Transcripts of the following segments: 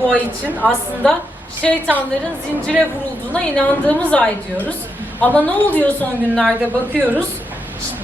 bu ay için aslında şeytanların zincire vurulduğuna inandığımız ay diyoruz. Ama ne oluyor son günlerde bakıyoruz.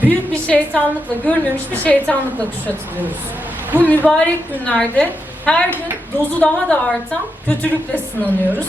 Büyük bir şeytanlıkla, görmemiş bir şeytanlıkla kuşatılıyoruz. Bu mübarek günlerde her gün dozu daha da artan kötülükle sınanıyoruz.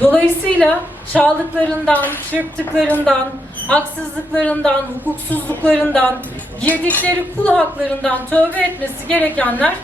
Dolayısıyla çaldıklarından, çırptıklarından, haksızlıklarından, hukuksuzluklarından, girdikleri kul haklarından tövbe etmesi gerekenler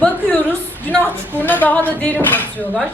bakıyoruz günah çukuruna daha da derin batıyorlar.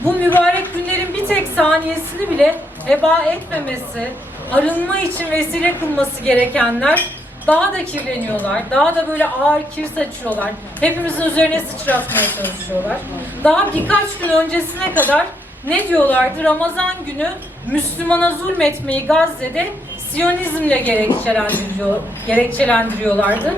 Bu mübarek günlerin bir tek saniyesini bile heba etmemesi, arınma için vesile kılması gerekenler daha da kirleniyorlar. Daha da böyle ağır kir saçıyorlar. Hepimizin üzerine sıçratmaya çalışıyorlar. Daha birkaç gün öncesine kadar ne diyorlardı? Ramazan günü Müslümana zulmetmeyi Gazze'de Siyonizmle gerekçelendiriyor, gerekçelendiriyorlardı.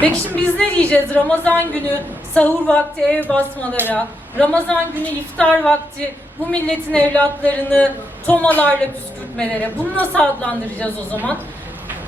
Peki şimdi biz ne diyeceğiz? Ramazan günü sahur vakti ev basmalara, Ramazan günü iftar vakti bu milletin evlatlarını tomalarla püskürtmelere. Bunu nasıl adlandıracağız o zaman?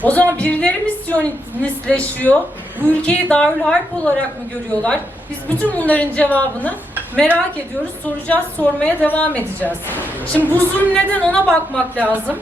O zaman birileri mi Siyonistleşiyor? Bu ülkeyi Darül Harp olarak mı görüyorlar? Biz bütün bunların cevabını merak ediyoruz, soracağız, sormaya devam edeceğiz. Şimdi bu zulüm neden ona bakmak lazım.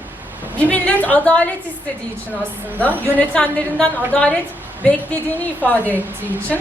Bir millet adalet istediği için aslında, yönetenlerinden adalet beklediğini ifade ettiği için.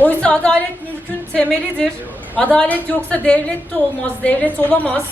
Oysa adalet mülkün temelidir. Adalet yoksa devlet de olmaz, devlet olamaz.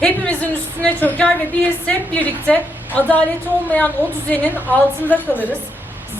Hepimizin üstüne çöker ve biz hep birlikte adalet olmayan o düzenin altında kalırız.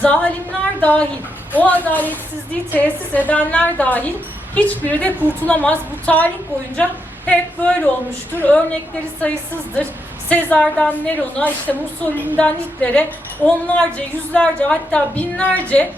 Zalimler dahil, o adaletsizliği tesis edenler dahil hiçbiri de kurtulamaz. Bu tarih boyunca hep böyle olmuştur. Örnekleri sayısızdır. Sezar'dan Neron'a, işte Mussolini'den Hitler'e onlarca, yüzlerce hatta binlerce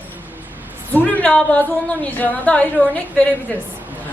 zulümle abade olunamayacağına dair örnek verebiliriz.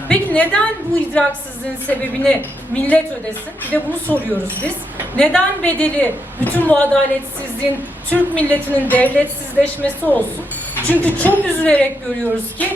Peki neden bu idraksızlığın sebebini millet ödesin? Bir de bunu soruyoruz biz. Neden bedeli bütün bu adaletsizliğin Türk milletinin devletsizleşmesi olsun? Çünkü çok üzülerek görüyoruz ki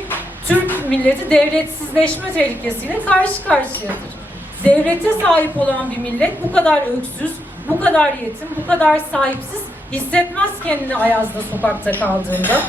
Türk milleti devletsizleşme tehlikesiyle karşı karşıyadır. Devlete sahip olan bir millet bu kadar öksüz, bu kadar yetim, bu kadar sahipsiz hissetmez kendini Ayaz'da sokakta kaldığında.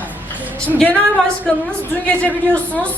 Şimdi genel başkanımız dün gece biliyorsunuz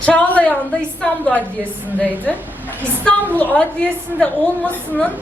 Çağlayan'da İstanbul Adliyesi'ndeydi. İstanbul Adliyesi'nde olmasının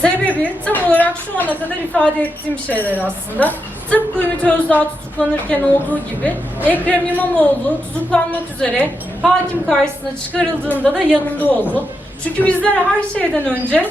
sebebi tam olarak şu ana kadar ifade ettiğim şeyler aslında. Tıpkı Ümit Özdağ tutuklanırken olduğu gibi Ekrem İmamoğlu tutuklanmak üzere hakim karşısına çıkarıldığında da yanında oldu. Çünkü bizler her şeyden önce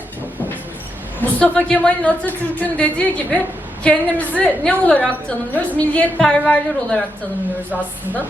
Mustafa Kemal'in Atatürk'ün dediği gibi kendimizi ne olarak tanımlıyoruz? Milliyetperverler olarak tanımlıyoruz aslında.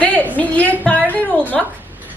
Ve milliyetperver olmak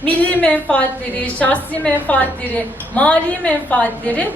milli menfaatleri, şahsi menfaatleri, mali menfaatleri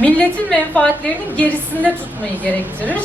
milletin menfaatlerinin gerisinde tutmayı gerektirir.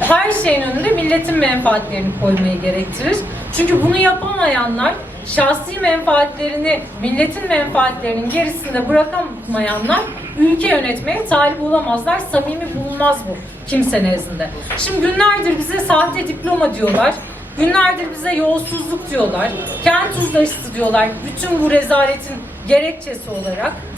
Her şeyin önünde milletin menfaatlerini koymayı gerektirir. Çünkü bunu yapamayanlar şahsi menfaatlerini milletin menfaatlerinin gerisinde bırakamayanlar ülke yönetmeye talip olamazlar. Samimi bulunmaz bu kimse nezdinde. Şimdi günlerdir bize sahte diploma diyorlar. Günlerdir bize yolsuzluk diyorlar. Kent uzlaşısı diyorlar. Bütün bu rezaletin gerekçesi olarak.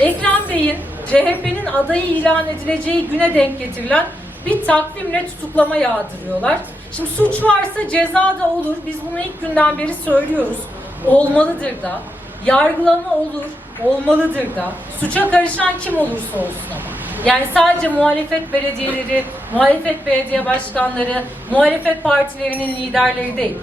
Ekrem Bey'in CHP'nin adayı ilan edileceği güne denk getirilen bir takvimle tutuklama yağdırıyorlar. Şimdi suç varsa ceza da olur. Biz bunu ilk günden beri söylüyoruz. Olmalıdır da. Yargılama olur, olmalıdır da. Suça karışan kim olursa olsun ama. Yani sadece muhalefet belediyeleri, muhalefet belediye başkanları, muhalefet partilerinin liderleri değil.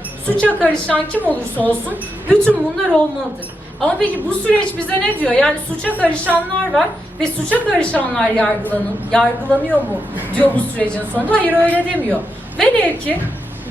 Suça karışan kim olursa olsun bütün bunlar olmalıdır. Ama peki bu süreç bize ne diyor? Yani suça karışanlar var ve suça karışanlar yargılanın, yargılanıyor mu diyor bu sürecin sonunda. Hayır öyle demiyor. Velev ki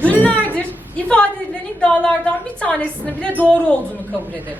günlerdir ifade edilen iddialardan bir tanesini bile doğru olduğunu kabul edelim.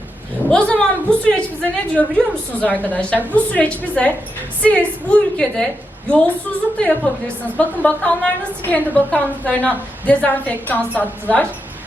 O zaman bu süreç bize ne diyor biliyor musunuz arkadaşlar? Bu süreç bize siz bu ülkede yolsuzluk da yapabilirsiniz. Bakın bakanlar nasıl kendi bakanlıklarına dezenfektan sattılar.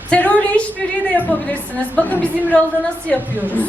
Terörle işbirliği de yapabilirsiniz. Bakın biz İmralı'da nasıl yapıyoruz.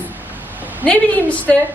Ne bileyim işte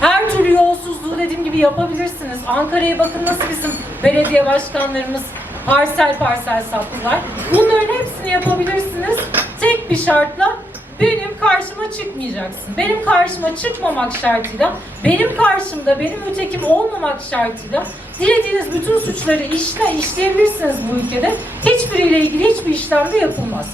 her türlü yolsuzluğu dediğim gibi yapabilirsiniz. Ankara'ya bakın nasıl bizim belediye başkanlarımız parsel parsel sattılar. Bunların hepsini yapabilirsiniz. Tek bir şartla benim karşıma çıkmayacaksın. Benim karşıma çıkmamak şartıyla, benim karşımda benim ötekim olmamak şartıyla dilediğiniz bütün suçları işle işleyebilirsiniz bu ülkede. Hiçbiriyle ilgili hiçbir işlem de yapılmaz.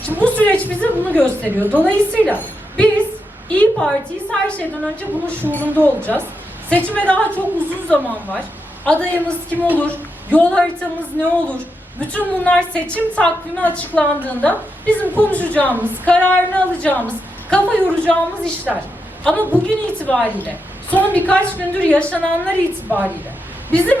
Şimdi bu süreç bize bunu gösteriyor. Dolayısıyla Biz İyi Parti'yiz her şeyden önce bunun şuurunda olacağız. Seçime daha çok uzun zaman var. Adayımız kim olur? Yol haritamız ne olur? Bütün bunlar seçim takvimi açıklandığında bizim konuşacağımız, kararını alacağımız, kafa yoracağımız işler. Ama bugün itibariyle, son birkaç gündür yaşananlar itibariyle bizim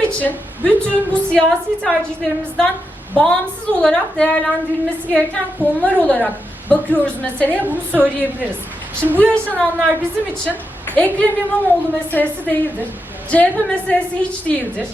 için bütün bu siyasi tercihlerimizden bağımsız olarak değerlendirilmesi gereken konular olarak bakıyoruz meseleye bunu söyleyebiliriz. Şimdi bu yaşananlar bizim için Ekrem İmamoğlu meselesi değildir. CHP meselesi hiç değildir.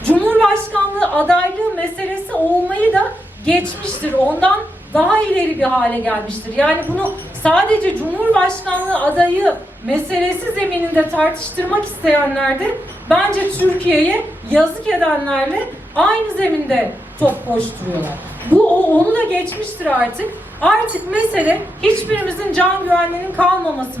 Cumhurbaşkanlığı adaylığı meselesi olmayı da geçmiştir. Ondan daha ileri bir hale gelmiştir. Yani bunu sadece Cumhurbaşkanlığı adayı meselesi zemininde tartıştırmak isteyenler de bence Türkiye'ye yazık edenlerle aynı zeminde top koşturuyorlar. Bu o, onu da geçmiştir artık. Artık mesele hiçbirimizin can güvenliğinin kalmaması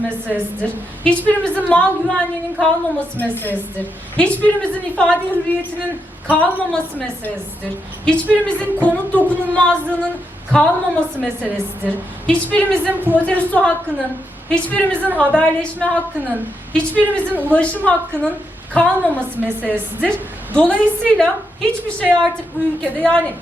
meselesidir. Hiçbirimizin mal güvenliğinin kalmaması meselesidir. Hiçbirimizin ifade hürriyetinin kalmaması meselesidir. Hiçbirimizin konut dokunulmazlığının kalmaması meselesidir. Hiçbirimizin protesto hakkının, hiçbirimizin haberleşme hakkının, hiçbirimizin ulaşım hakkının kalmaması meselesidir. Dolayısıyla hiçbir şey artık bu ülkede yani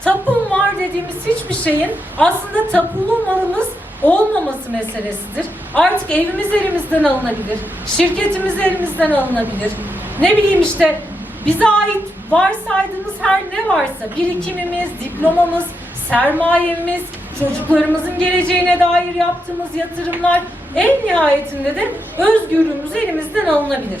tapum var dediğimiz hiçbir şeyin aslında tapulu malımız olmaması meselesidir. Artık evimiz elimizden alınabilir, şirketimiz elimizden alınabilir. Ne bileyim işte bize ait varsaydığımız her ne varsa birikimimiz, diplomamız, sermayemiz, çocuklarımızın geleceğine dair yaptığımız yatırımlar en nihayetinde de özgürlüğümüz elimizden alınabilir.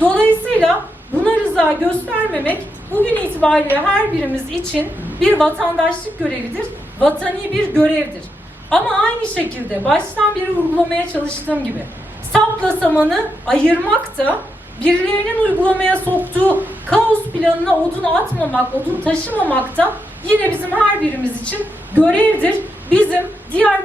Dolayısıyla buna rıza göstermemek bugün itibariyle her birimiz için bir vatandaşlık görevidir, vatani bir görevdir. Ama aynı şekilde baştan beri vurgulamaya çalıştığım gibi sapla samanı ayırmak da birilerinin uygulamaya soktuğu kaos planına odun atmamak, odun taşımamak da yine bizim her birimiz için görevdir. Bizim diğer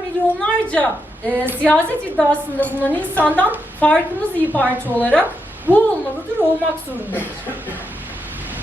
milyonlarca e, siyaset iddiasında bulunan insandan farkımız İyi Parti olarak bu olmalıdır, olmak zorundadır.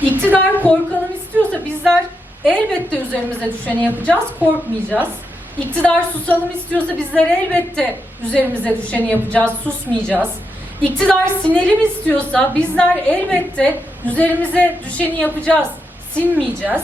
İktidar korkalım istiyorsa bizler elbette üzerimize düşeni yapacağız, korkmayacağız. İktidar susalım istiyorsa bizler elbette üzerimize düşeni yapacağız, susmayacağız. İktidar sinelim istiyorsa bizler elbette üzerimize düşeni yapacağız, sinmeyeceğiz.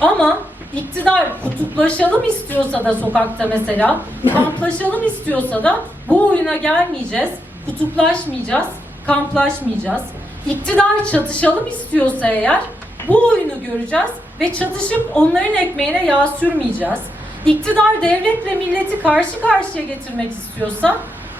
Ama iktidar kutuplaşalım istiyorsa da sokakta mesela, kamplaşalım istiyorsa da bu oyuna gelmeyeceğiz, kutuplaşmayacağız, kamplaşmayacağız. İktidar çatışalım istiyorsa eğer bu oyunu göreceğiz ve çatışıp onların ekmeğine yağ sürmeyeceğiz. İktidar devletle milleti karşı karşıya getirmek istiyorsa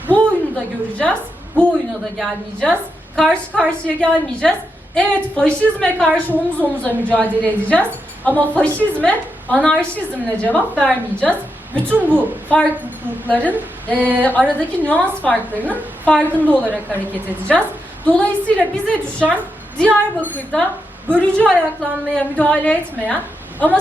bu oyunu da göreceğiz. Bu oyuna da gelmeyeceğiz. Karşı karşıya gelmeyeceğiz. Evet faşizme karşı omuz omuza mücadele edeceğiz. Ama faşizme anarşizmle cevap vermeyeceğiz. Bütün bu farklılıkların e, aradaki nüans farklarının farkında olarak hareket edeceğiz. Dolayısıyla bize düşen Diyarbakır'da bölücü ayaklanmaya müdahale etmeyen ama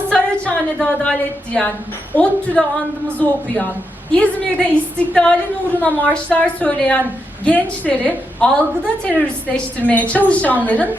Saraçhane'de adalet diyen, ODTÜ'de andımızı okuyan, İzmir'de istiklalin uğruna marşlar söyleyen gençleri algıda teröristleştirmeye çalışanların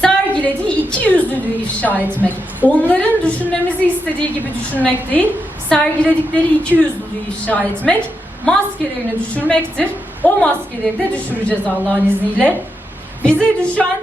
sergilediği iki yüzlülüğü ifşa etmek. Onların düşünmemizi istediği gibi düşünmek değil, sergiledikleri iki yüzlülüğü ifşa etmek, maskelerini düşürmektir. O maskeleri de düşüreceğiz Allah'ın izniyle. Bize düşen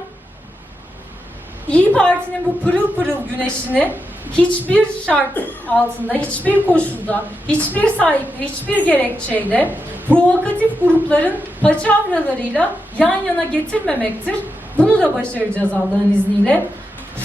İyi Parti'nin bu pırıl pırıl güneşini hiçbir şart altında, hiçbir koşulda, hiçbir sahiple, hiçbir gerekçeyle provokatif grupların paçavralarıyla yan yana getirmemektir. Bunu da başaracağız Allah'ın izniyle.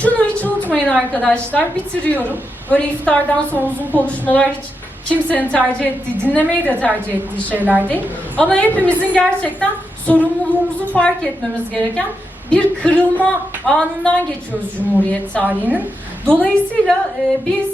Şunu hiç unutmayın arkadaşlar, bitiriyorum. Böyle iftardan sonra uzun konuşmalar hiç kimsenin tercih ettiği, dinlemeyi de tercih ettiği şeyler değil. Ama hepimizin gerçekten sorumluluğumuzu fark etmemiz gereken bir kırılma anından geçiyoruz Cumhuriyet tarihinin. Dolayısıyla e, biz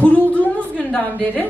kurulduğumuz günden beri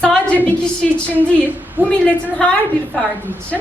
sadece bir kişi için değil, bu milletin her bir ferdi için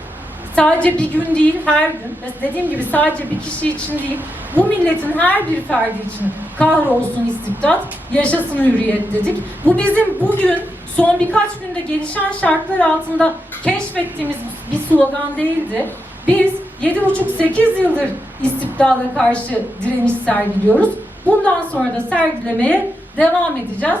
sadece bir gün değil her gün dediğim gibi sadece bir kişi için değil bu milletin her bir ferdi için kahrolsun istibdat yaşasın hürriyet dedik. Bu bizim bugün son birkaç günde gelişen şartlar altında keşfettiğimiz bir slogan değildi. Biz 7,5-8 yıldır istibdada karşı direniş sergiliyoruz. Bundan sonra da sergilemeye devam edeceğiz.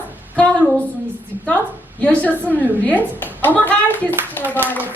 Kahrolsun istibdat, Yaşasın hürriyet ama herkes için adalet.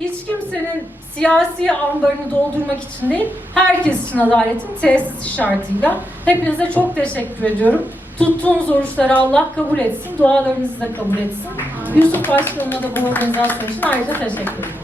Hiç kimsenin siyasi ambarını doldurmak için değil, herkes için adaletin tesisi şartıyla. Hepinize çok teşekkür ediyorum. Tuttuğunuz oruçları Allah kabul etsin, dualarınızı da kabul etsin. Yusuf Başkanıma da bu organizasyon için ayrıca teşekkür ederim.